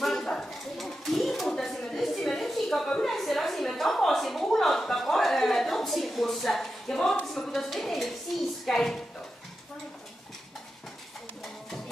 mäletad? liigutasime, tõstsime lusikaga üles, lasime tagasi voolata äh, toksikusse ja vaatasime, kuidas vedelik siis käitub.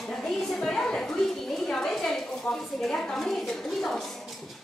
ja tee seda jälle kõigi nelja vedelikuga ja jäta meelde, kuidas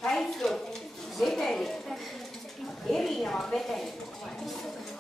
käitub vedelik, erinevad vedelikud.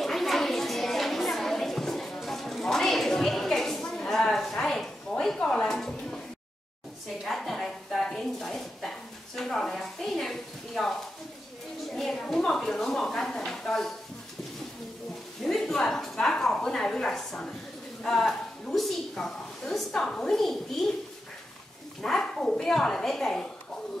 Tõsta mõni tilk näpu peale vedelikku.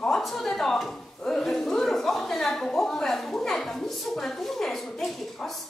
katsu teda, hõõru kahte näppu kokku ja tunneta, missugune tunne sul tekib, kas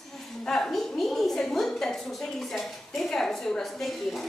äh,, millised mõtted sul sellise tegevuse juures tekivad.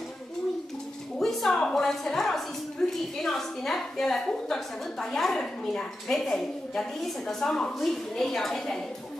kui sa oled selle ära, siis pühi kenasti näpp jälle puhtaks ja võta järgmine vedelik ja tee sedasama kõigi nelja vedelikuga.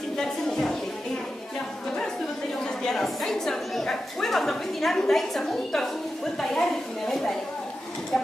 siit läks see pealt, jah, ja pärast võivad teile uuesti ära, täitsa, pühi näpp täitsa puhtaks, võta järgmine vedelik ja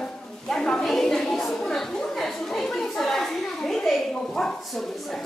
jäta meelde, missugune tunne sul tekib selle vedeliku katsumisel.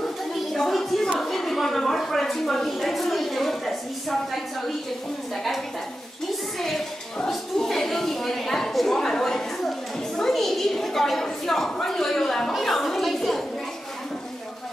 ja võid silmad kinni panna, Mart paneb silmad kinni, täitsa õige mõte, siis saab täitsa õige tunde kätte. mis see, mis tunne tekib meie näpu vahel hoida? mõni tilk ainult ja palju ei ole vaja, mõni tilk.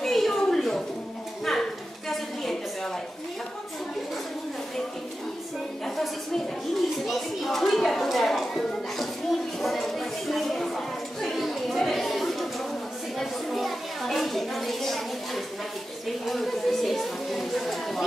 ei ole hullu. näed, peaasi, et riiete peal ei. ja katsu, kuidas see tunne tekib. jäta siis meelde, hilisema tekib kõige põnevam tunne.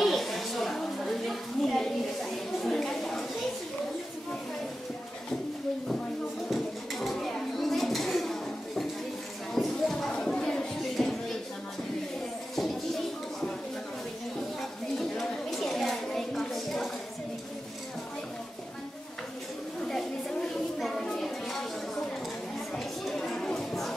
Tee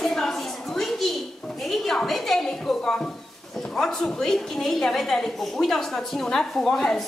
seda siis kõigi nelja vedelikuga. katsu kõiki nelja vedelikku, kuidas nad sinu näpu vahel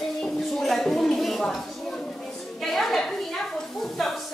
sulle tunduvad. ja jälle pühi näpud puhtaks.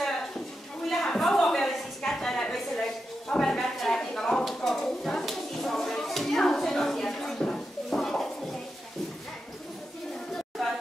kui läheb laua peale, siis käte või selle paberkäterätiga laud ka puhtaks, siis on veel elus edasi jätkata.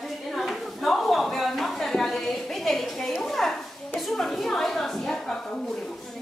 nüüd enam laua peal materjali vedelikke ei ole ja sul on hea edasi jätkata uurimust.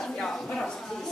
Peale ja pärast siis.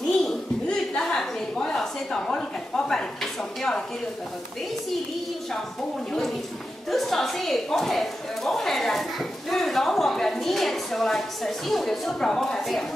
nii, nüüd läheb meil vaja seda valget paberit, mis on peale kirjutatud vesi, liim, šampoon ja õli. tõsta see kahe vahele töölaua peal, nii et see oleks sinu ja sõbra vahepeal.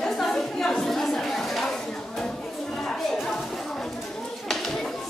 tõsta siit peale seda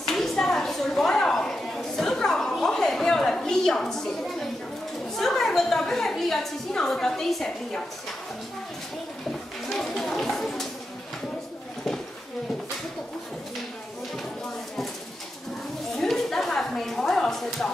siis läheb sul vaja sõbraga vahe peale pliiatsi. sõber võtab ühe pliiatsi, sina võtad teise pliiatsi. nüüd läheb meil vaja seda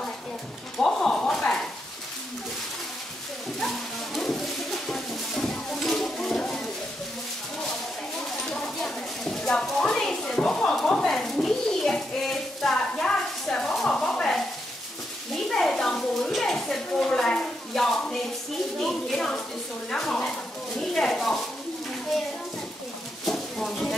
vahapaberit. ja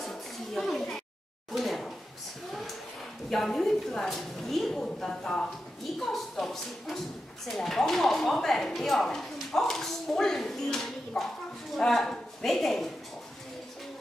pliiatsid siia põnevamaks. ja nüüd tuleb liigutada igast topsikust selle vaba paberi peale kaks-kolm tilka äh, vedelikku.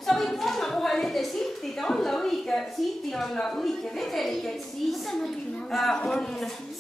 sa võid panna kohe nende siltide alla õige, sildi alla õige vedelik, et siis äh, on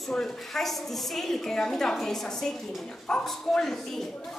sul hästi selge ja midagi ei saa segi minna. kaks-kolm tilka.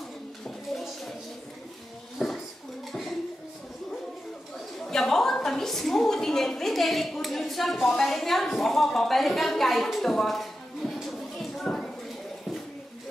Ja vaata, mismoodi need vedelikud nüüd seal paberi peal, vahapaberi peal käituvad.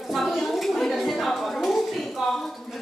sa võid uurida seda ka luubiga,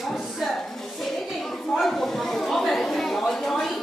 kas see vedelik valgub nagu paberi peal laiali,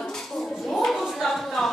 moodustab ta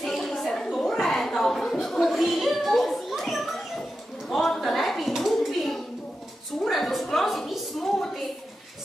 sellise toreda kuhiku. vaata läbi luubi, suurendusklaasi, mismoodi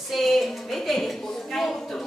see vedelikult käitub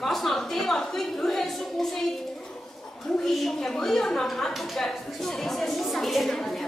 kas nad teevad kõik ühesuguseid kuhilikke või on nad natuke üksteisest erinevad?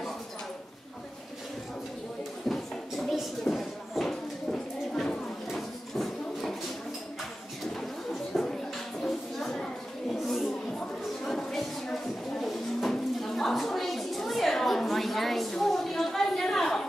katsu neid siis õiendada, mismoodi nad välja näevad.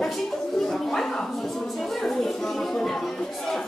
Läksid kuhugi väga, siis on see võimalik väga põnev, eks ole.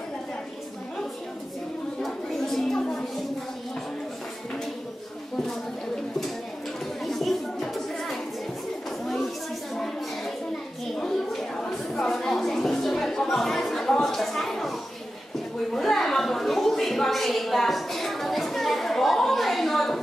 Kui mõlemad on luubiga neid vaadelnud,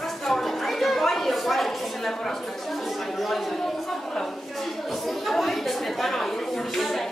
kas ta on palju valmis, sellepärast et see on nii palju laiali. nagu ütlesime täna juhusele,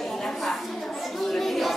ei lähe sulle kirja.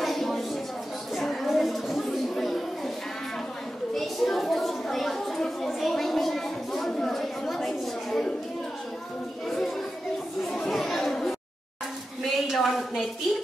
meil on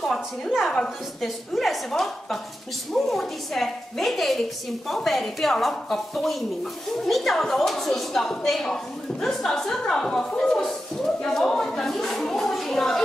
tilgad siin üleval tõstes üles vaata, mismoodi see vedelik siin paberi peal hakkab toimima. mida ta otsustab teha? tõsta sõbraga koos ja vaata, mismoodi nad